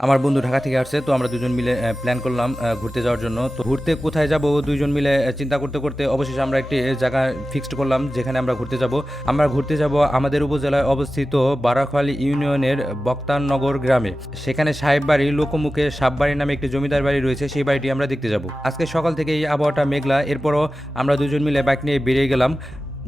আমার বন্ধু ঢাকা থেকে আসছে, তো আমরা দুজন মিলে প্ল্যান করলাম ঘুরতে যাওয়ার জন্য। তো ঘুরতে কোথায় যাব দুজন মিলে চিন্তা করতে করতে অবশেষে আমরা একটি জায়গা ফিক্সড করলাম, যেখানে আমরা ঘুরতে যাব। আমরা ঘুরতে যাব আমাদের উপজেলায় অবস্থিত বারাখালী ইউনিয়নের বক্তাননগর গ্রামে। সেখানে সাহেব বাড়ি, লোকমুখে সাববাড়ি নামে একটি জমিদার বাড়ি রয়েছে, সেই বাড়িটি আমরা দেখতে যাব। আজকে সকাল থেকে এই আবহাওয়াটা মেঘলা, এরপরও আমরা দুজন মিলে বাইক নিয়ে বেরিয়ে গেলাম।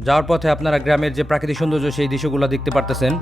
যাওয়ার পথে আপনারা গ্রামের যে প্রাকৃতিক সৌন্দর্য, সেই দৃশ্যগুলো দেখতে পারতেছেন।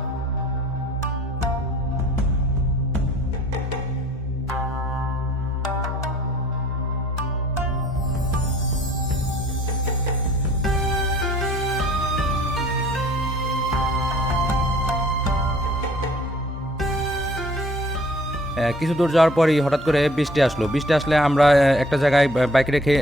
কিছু দূর যাওয়ার পরই হঠাৎ করে বৃষ্টি আসলো। বৃষ্টি আসলে আমরা একটা জায়গায় বাইক রেখে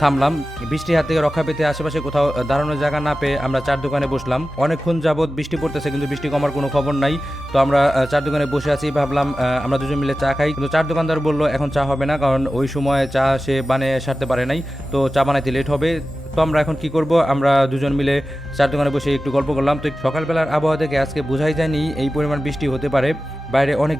থামলাম। বৃষ্টির হাত থেকে রক্ষা পেতে আশেপাশে কোথাও দাঁড়ানোর জায়গা না পেয়ে আমরা চার দোকানে বসলাম। অনেকক্ষণ যাবৎ বৃষ্টি পড়তেছে, কিন্তু বৃষ্টি কমার কোনো খবর নাই। তো আমরা চার দোকানে বসে আছি, ভাবলাম আমরা দুজন মিলে চা খাই। কিন্তু চার দোকানদার বলল, এখন চা হবে না, কারণ ওই সময় চা সে বানিয়ে সারতে পারে নাই। তো চা বানাইতে লেট হবে। তো আমরা এখন কি করব? আমরা দুজন মিলে চার দোকানে বসে একটু গল্প করলাম। তো সকালবেলার আবহাওয়া থেকে আজকে বোঝাই যায়নি এই পরিমাণ বৃষ্টি হতে পারে। বাইরে অনেক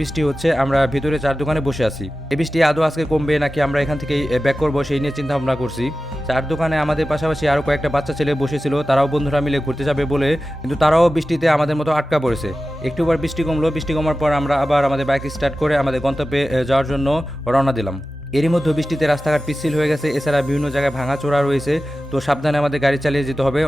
বৃষ্টি হচ্ছে। আমরা ভিতরে চার দোকানে বসে আছি। এই বৃষ্টি আদৌ আজকে কমবে নাকি আমরা এখান থেকেই ব্যাক করব সেই নিয়ে চিন্তা ভাবনা করছি। চার দোকানে আমাদের পাশাপাশি আরও কয়েকটা বাচ্চা ছেলে বসেছিল। তারাও বন্ধুরা মিলে ঘুরতে যাবে বলে, কিন্তু তারাও বৃষ্টিতে আমাদের মতো আটকা পড়েছে। একটুবার বৃষ্টি কমলো। বৃষ্টি কমার পর আমরা আবার আমাদের বাইক স্টার্ট করে আমাদের গন্তব্যে যাওয়ার জন্য রওনা দিলাম। এরই মধ্যে বৃষ্টিতে রাস্তাঘাট পিচ্ছিল হয়ে গেছে। এছাড়া বিভিন্ন জায়গায় ভাঙা চোরা রয়েছে। তো সাবধানে আমাদের গাড়ি চালিয়ে যেতে হবে।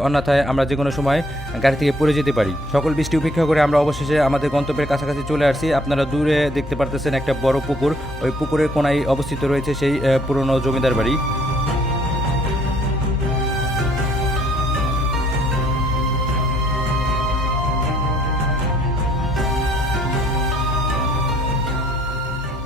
অন্যথায় আমরা যে কোনো সময় গাড়ি থেকে পড়ে যেতে পারি। সকল বৃষ্টি উপেক্ষা করে আমরা অবশেষে আমাদের গন্তব্যের কাছাকাছি চলে আসছি। আপনারা দূরে দেখতে পারতেছেন একটা বড় পুকুর। ওই পুকুরের কোনায় অবস্থিত রয়েছে সেই পুরনো জমিদার বাড়ি।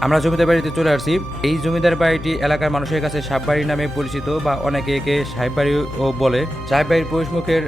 আমরা জমিদার বাড়িতে চলে আসছি। এই জমিদার বাড়িটি এলাকার মানুষের কাছে সাহেববাড়ি নামে পরিচিত বা অনেকে একে সাহেববাড়িও বলে। সাহেববাড়ির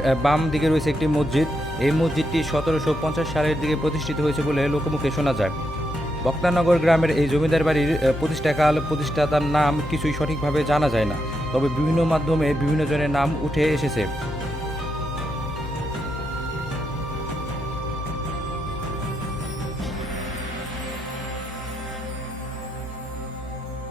আহ, বাম দিকে রয়েছে একটি মসজিদ। এই মসজিদটি সতেরোশো পঞ্চাশ সালের দিকে প্রতিষ্ঠিত হয়েছে বলে লোকমুখে শোনা যায়। বক্তানগর গ্রামের এই জমিদার বাড়ির প্রতিষ্ঠাকাল প্রতিষ্ঠাতার নাম কিছুই সঠিকভাবে জানা যায় না। তবে বিভিন্ন মাধ্যমে বিভিন্ন জনের নাম উঠে এসেছে।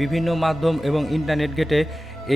বিভিন্ন মাধ্যম এবং ইন্টারনেট ঘেটে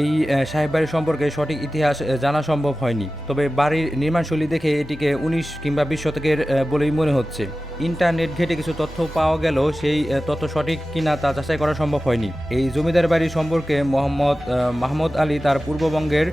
এই সাহেব বাড়ি সম্পর্কে সঠিক ইতিহাস জানা সম্ভব হয়নি। তবে বাড়ির নির্মাণশৈলী দেখে এটিকে উনিশ কিংবা বিশ শতকের বলেই মনে হচ্ছে। ইন্টারনেট ঘেটে কিছু তথ্য পাওয়া গেল সেই তথ্য সঠিক কিনা তা যাচাই করা সম্ভব হয়নি। এই জমিদার বাড়ি সম্পর্কে মোহাম্মদ মাহমুদ আলী তার পূর্ববঙ্গের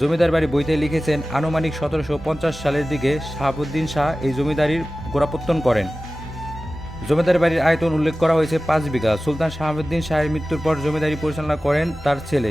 জমিদার বাড়ি বইতে লিখেছেন, আনুমানিক সতেরোশো পঞ্চাশ সালের দিকে শাহাবুদ্দিন শাহ এই জমিদারির গোড়াপত্তন করেন। জমিদার বাড়ির আয়তন উল্লেখ করা হয়েছে পাঁচ বিঘা। সুলতান শাহাবুদ্দিন শাহের মৃত্যুর পর জমিদারি পরিচালনা করেন তার ছেলে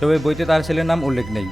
তবে বইতে তার ছেলের নাম উল্লেখ নেই।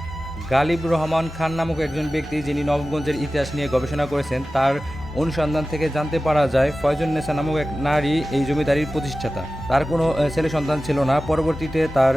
গালিব রহমান খান নামক একজন ব্যক্তি যিনি নবগঞ্জের ইতিহাস নিয়ে গবেষণা করেছেন তার অনুসন্ধান থেকে জানতে পারা যায় ফয়জুন নেসা নামক এক নারী এই জমিদারির প্রতিষ্ঠাতা। তার কোনো ছেলে সন্তান ছিল না। পরবর্তীতে তার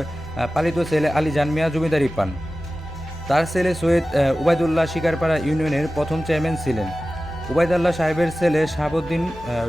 পালিত ছেলে আলী জানমিয়া জমিদারি পান। তার ছেলে সৈয়দ আহ, উবাইদুল্লাহ শিকারপাড়া ইউনিয়নের প্রথম চেয়ারম্যান ছিলেন। উবাইদুল্লাহ সাহেবের ছেলে শাহাবুদ্দিন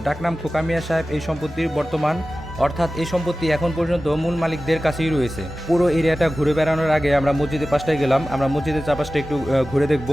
ডাকনাম খোকামিয়া সাহেব এই সম্পত্তির বর্তমান অর্থাৎ এই সম্পত্তি এখন পর্যন্ত মূল মালিকদের কাছেই রয়েছে। পুরো এরিয়াটা ঘুরে বেড়ানোর আগে আমরা মসজিদের পাশটায় গেলাম। আমরা মসজিদের চারপাশটা একটু ঘুরে দেখব।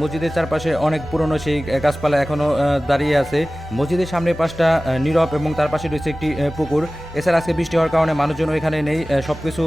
মসজিদের চারপাশে অনেক পুরনো সেই গাছপালা এখনও দাঁড়িয়ে আছে। মসজিদের সামনের পাশটা নীরব এবং তার পাশে রয়েছে একটি পুকুর। এছাড়া আজকে বৃষ্টি হওয়ার কারণে মানুষজন এখানে নেই। সব কিছু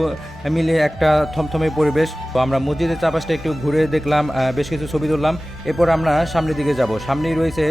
মিলে একটা থমথমে পরিবেশ। তো আমরা মসজিদের চারপাশটা একটু ঘুরে দেখলাম বেশ কিছু ছবি তুললাম। এরপর আমরা সামনের দিকে যাব। সামনেই রয়েছে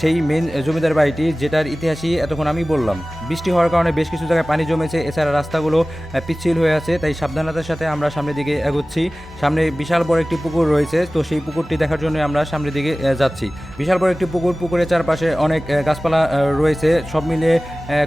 সেই মেন জমিদার বাড়িটি, যেটার ইতিহাসই এতক্ষণ আমি বললাম। বৃষ্টি হওয়ার কারণে বেশ কিছু জায়গায় পানি জমেছে, এছাড়া রাস্তাগুলো পিচ্ছিল হয়ে আছে, তাই সাবধানতার সাথে আমরা সামনের দিকে এগোচ্ছি। সামনে বিশাল বড় একটি পুকুর রয়েছে, তো সেই পুকুরটি দেখার জন্য আমরা সামনের দিকে যাচ্ছি। বিশাল বড় একটি পুকুর, পুকুরের চারপাশে অনেক গাছপালা রয়েছে, সব মিলে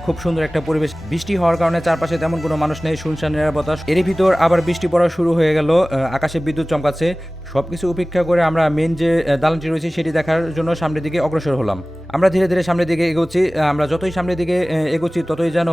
খুব সুন্দর একটা পরিবেশ। বৃষ্টি হওয়ার কারণে চারপাশে তেমন কোনো মানুষ নেই, শুনশান, নিরাপত্তা। এরই ভিতর আবার বৃষ্টি পড়া শুরু হয়ে গেল আকাশে বিদ্যুৎ চমকাচ্ছে। সব কিছু উপেক্ষা করে আমরা মেন যে দালানটি রয়েছে, সেটি দেখার জন্য সামনের দিকে অগ্রসর হলাম। আমরা ধীরে ধীরে সামনের দিকে এগোচ্ছি আমরা যতই সামনের দিকে এগোচ্ছি, ততই যেন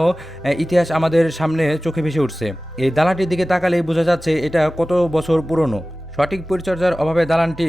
ইতিহাস আমাদের সামনে চোখে ভেসে উঠছে। এই দালানটির দিকে তাকালেই বোঝা যাচ্ছে এটা কত বছর পুরনো। সঠিক পরিচর্যার অভাবে দালানটি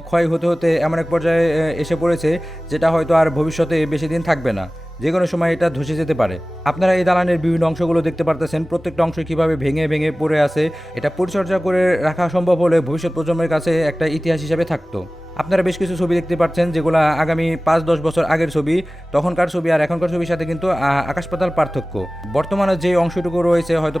ক্ষয় হতে হতে এমন এক পর্যায়ে এসে পড়েছে যেটা হয়তো আর ভবিষ্যতে বেশি দিন থাকবে না। যে কোনো সময় এটা ধসে যেতে পারে। আপনারা এই দালানের বিভিন্ন অংশগুলো দেখতে পারতেছেন, প্রত্যেকটা অংশ কীভাবে ভেঙে ভেঙে পড়ে আছে, এটা পরিচর্যা করে রাখা সম্ভব হলে ভবিষ্যৎ প্রজন্মের কাছে একটা ইতিহাস হিসাবে থাকতো। আপনারা বেশ কিছু ছবি দেখতে পাচ্ছেন যেগুলো আগামী পাঁচ, দশ বছর আগের ছবি। তখনকার ছবি আর এখনকার ছবির সাথে কিন্তু আ- আকাশ পাতাল পার্থক্য। বর্তমানে যে অংশটুকু রয়েছে, হয়তো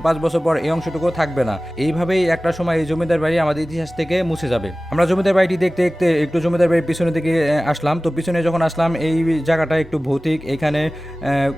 পাঁচ বছর পর এই অংশটুকু থাকবে না। এইভাবেই একটা সময় এই জমিদার বাড়ি আমাদের ইতিহাস থেকে মুছে যাবে। আমরা জমিদার বাড়িটি দেখতে দেখতে একটু জমিদার বাড়ির পিছনে দিকে আসলাম। তো পিছনে যখন আসলাম, এই জায়গাটা একটু ভৌতিক। এখানে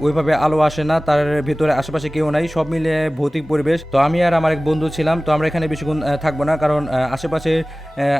ওইভাবে আলো আসে না, তার ভিতরে আশেপাশে কেউ নাই, সব মিলে ভৌতিক পরিবেশ। তো আমি আর আমার এক বন্ধু ছিলাম, তো আমরা এখানে বেশিক্ষণ থাকব না, কারণ আশেপাশে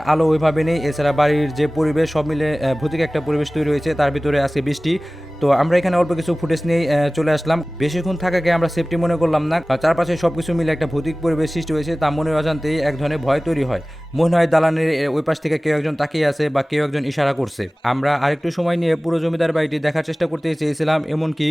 আলো ওইভাবে নেই। এছাড়া বাড়ির যে পরিবেশ, সব মিলে ভৌতিক একটা পরিবেশ তৈরি হয়েছে, তার ভিতরে আজকে বৃষ্টি। তো আমরা এখানে অল্প কিছু ফুটেজ নিয়ে চলে আসলাম। বেশিক্ষণ থাকাকে আমরা সেফটি মনে করলাম না। চারপাশে সব কিছু মিলে একটা ভৌতিক পরিবেশ সৃষ্টি হয়েছে, তা মনে অজান্তেই এক ধরনের ভয় তৈরি হয়। মনে হয় দালানের ওই পাশ থেকে কেউ একজন তাকিয়ে আছে বা কেউ একজন ইশারা করছে। আমরা আরেকটু সময় নিয়ে পুরো জমিদার বাড়িটি দেখার চেষ্টা করতে চেয়েছিলাম, এমনকি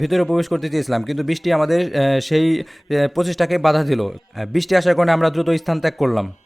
ভিতরে প্রবেশ করতে চেয়েছিলাম। কিন্তু বৃষ্টি আমাদের সেই প্রচেষ্টাকে বাধা দিল। বৃষ্টি আসার কারণে আমরা দ্রুত স্থান ত্যাগ করলাম।